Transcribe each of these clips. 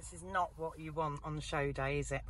This is not what you want on show day, is it?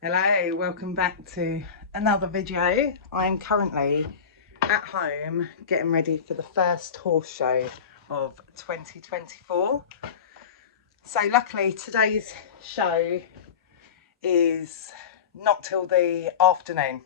Hello, welcome back to another video. I'm currently at home getting ready for the first horse show of 2024. So luckily today's show is not till the afternoon.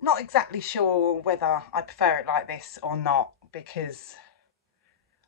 Not exactly sure whether I prefer it like this or not because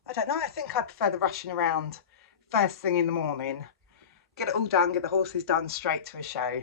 I don't know, I think I prefer the rushing around first thing in the morning, get it all done, get the horses done straight to a show.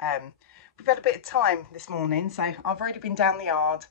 Um, we've had a bit of time this morning, so I've already been down the yard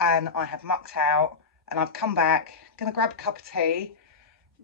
and I have mucked out and I've come back, gonna grab a cup of tea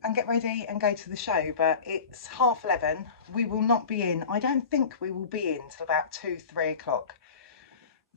and get ready and go to the show. But it's half 11. We will not be in. I don't think we will be in till about two, three o'clock.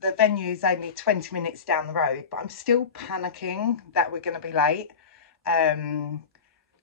The venue is only 20 minutes down the road, but I'm still panicking that we're going to be late. Um,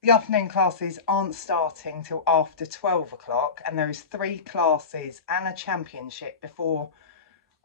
the afternoon classes aren't starting till after 12 o'clock and there is three classes and a championship before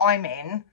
I'm in,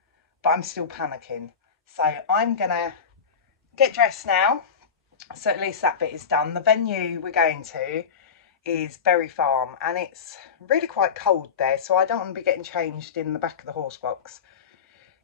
but I'm still panicking. So I'm to get dressed now so at least that bit is done. The venue we're going to is Bury Farm and it's really quite cold there so I don't want to be getting changed in the back of the horse box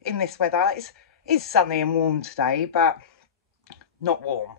in this weather. It's, it's sunny and warm today but not warm.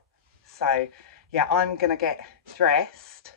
So yeah, I'm going to get dressed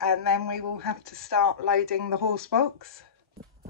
and then we will have to start loading the horse box.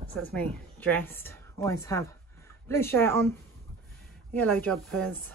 So that's me dressed. Always have blue shirt on, yellow jumpers,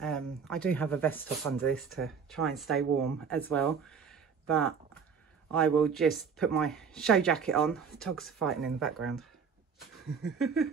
um, I do have a vest top under this to try and stay warm as well. But I will just put my show jacket on. The dogs are fighting in the background.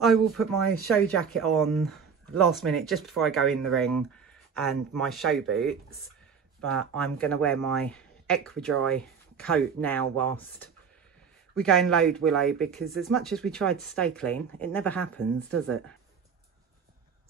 I will put my show jacket on last minute just before I go in the ring and my show boots. But I'm going to wear my Equidry coat now whilst we go and load Willow because as much as we try to stay clean, it never happens, does it?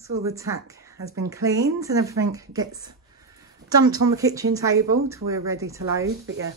So all the tack has been cleaned and everything gets dumped on the kitchen table till we're ready to load. But yeah,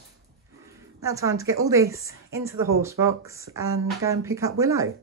now time to get all this into the horse box and go and pick up Willow.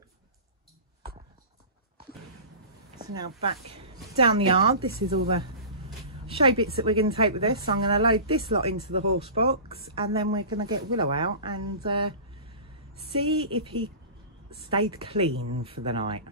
So now back down the yard. This is all the show bits that we're going to take with us. So I'm going to load this lot into the horse box and then we're going to get Willow out and uh, see if he stayed clean for the night.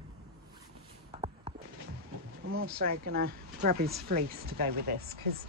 I'm also gonna grab his fleece to go with this because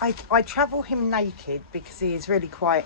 I, I travel him naked because he is really quite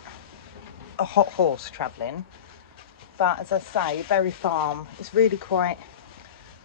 a hot horse travelling. But as I say, Bury Farm is really quite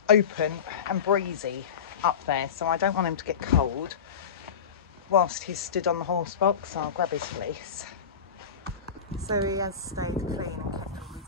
open and breezy up there, so I don't want him to get cold whilst he's stood on the horse box. I'll grab his fleece. So he has stayed clean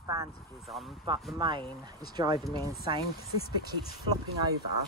bandages on, but the mane is driving me insane because this bit keeps flopping over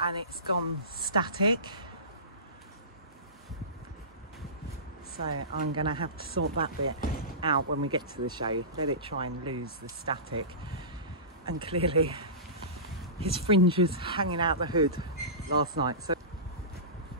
and it's gone static. So I'm to have to sort that bit out when we get to the show. Let it try and lose the static. And clearly his fringe was hanging out the hood last night. So,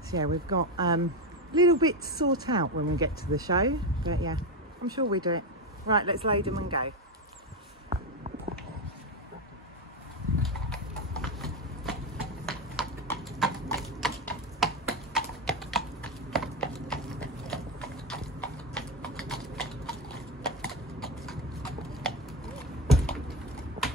so yeah, we've got um, a little bit to sort out when we get to the show. But yeah, I'm sure we do it. Right, let's load them and go.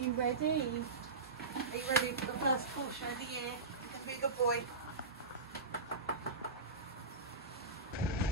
you ready? Are you ready for the first portion of the year? Be a good boy.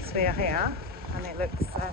So we are here and it looks uh,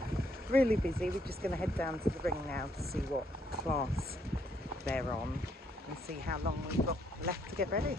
really busy. We're just going to head down to the ring now to see what class they're on and see how long we've got left to get ready.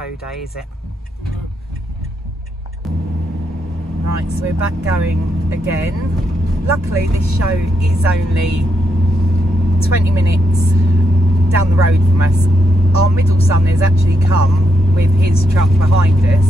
Show day, is it? Right, so we're back going again. Luckily, this show is only 20 minutes down the road from us. Our middle son has actually come with his truck behind us.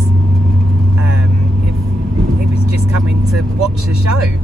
Um, he was just coming to watch the show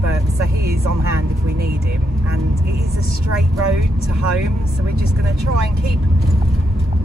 but so he is on hand if we need him and it is a straight road to home so we're just going to try and keep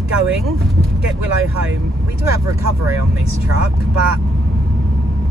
going get Willow home. We do have recovery on this truck but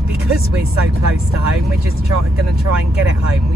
because we're so close to home we're just try, to try and get it home.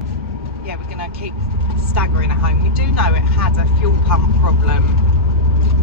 Yeah we're going to keep staggering at home. We do know it had a fuel pump problem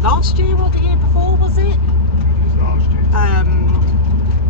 last year or the year before was it, it was last year. Um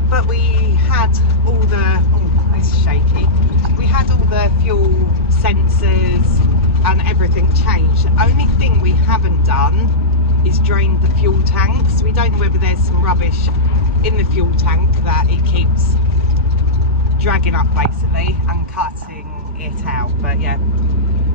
but we had all the oh it's shaky. We had all the fuel sensors and everything changed. The only thing we haven't done is drained the fuel tanks. We don't know whether there's some rubbish in the fuel tank that it keeps dragging up basically and cutting it out. But yeah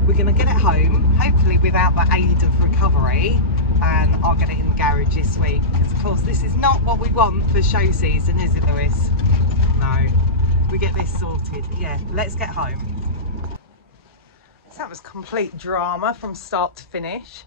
we're gonna get it home hopefully without the aid of recovery and I'll get it in the garage this week. Because of course this is not what we want for show season is it Lewis? No. We get this sorted. Yeah let's get home. So that was complete drama from start to finish.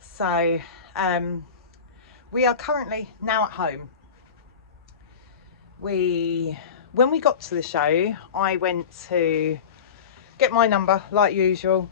So um, we are currently now at home. We when we got to the show I went to get my number like usual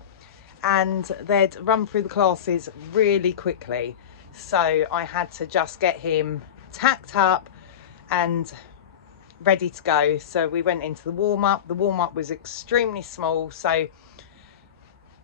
and they'd run through the classes really quickly. So I had to just get him tacked up and ready to go. So we went into the warm-up. The warm-up was extremely small so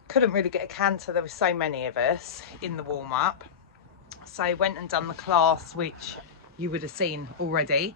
couldn't really get a canter. There were so many of us in the warm-up so went and done the class which you would have seen already.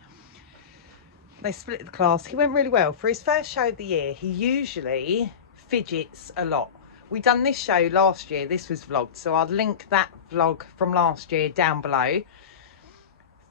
They split the class. He went really well. For his first show of the year he usually fidgets a lot. We done this show last year. This was vlogged. So i'll link that vlog from last year down below.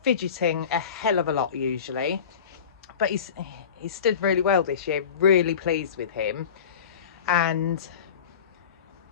Fidgeting a hell of a lot usually. But he's he stood really well this year. Really pleased with him. And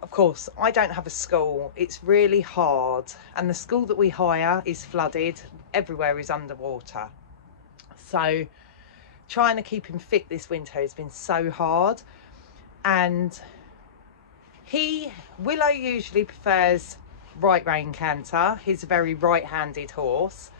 of course i don't have a school it's really hard and the school that we hire is flooded everywhere is underwater so trying to keep him fit this winter has been so hard and he, Willow usually prefers right rein canter. He's a very right-handed horse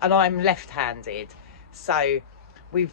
and I'm left-handed. So we've,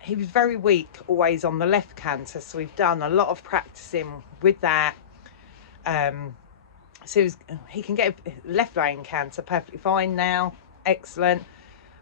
he was very weak always on the left canter. So we've done a lot of practicing with that. Um, so he, can get left rein canter perfectly fine now. Excellent.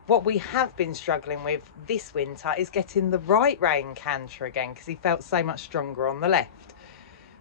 What we have been struggling with this winter is getting the right rein canter again because he felt so much stronger on the left.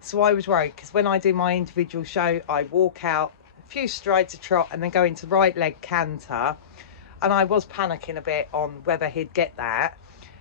So I was worried because when I do my individual show, I walk out a few strides of trot and then go into right leg canter. And I was panicking a bit on whether he'd get that.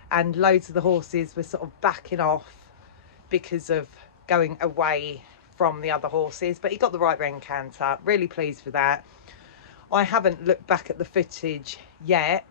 And loads of the horses were sort of backing off because of going away from the other horses. But he got the right rein canter. Really pleased with that. I haven't looked back at the footage yet.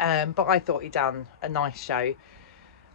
Um, but I thought he'd done a nice show.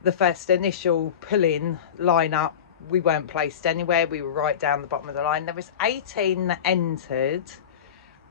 The first initial pull-in lineup we weren't placed anywhere. We were right down the bottom of the line. There was 18 that entered,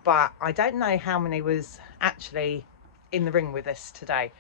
but I don't know how many was actually in the ring with us today.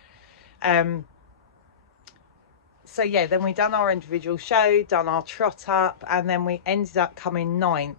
Um, so yeah, then we done our individual show, done our trot up, and then we ended up coming ninth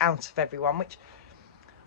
out of everyone, which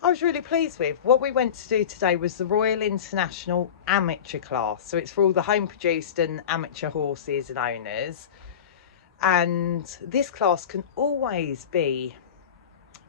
I was really pleased with. What we went to do today was the Royal International Amateur class. So it's for all the home produced and amateur horses and owners and this class can always be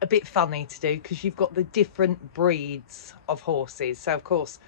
a bit funny to do because you've got the different breeds of horses so of course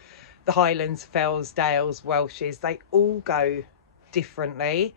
the highlands fells dales welshes they all go differently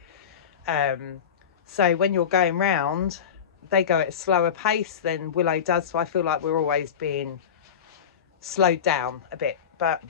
um, so when you're going round they go at a slower pace than willow does so i feel like we're always being slowed down a bit but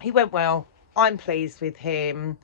he went well i'm pleased with him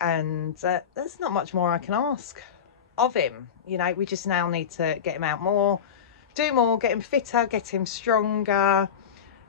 and uh, there's not much more I can ask of him. You know, we just now need to get him out more, do more, get him fitter, get him stronger,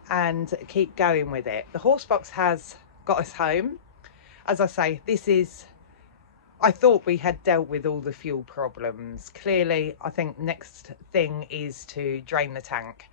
and keep going with it. The horse box has got us home. As I say, this is, I thought we had dealt with all the fuel problems. Clearly, I think next thing is to drain the tank.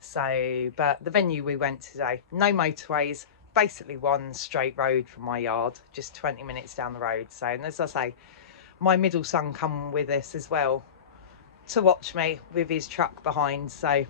So, but the venue we went today, no motorways, basically one straight road from my yard, just 20 minutes down the road. So, and as I say, my middle son come with us as well to watch me with his truck behind. So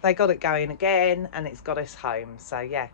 they got it going again and it's got us home. So yeah,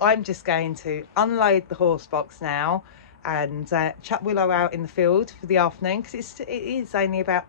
I'm just going to unload the horse box now and uh, chuck Willow out in the field for the afternoon because it's it is only about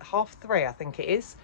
half three, I think it is.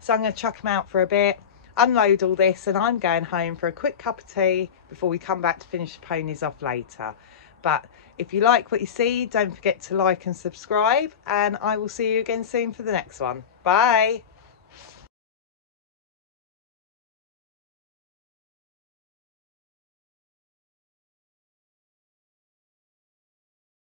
So I'm going to chuck him out for a bit, unload all this, and I'm going home for a quick cup of tea before we come back to finish the ponies off later. But if you like what you see, don't forget to like and subscribe, and I will see you again soon for the next one. Bye.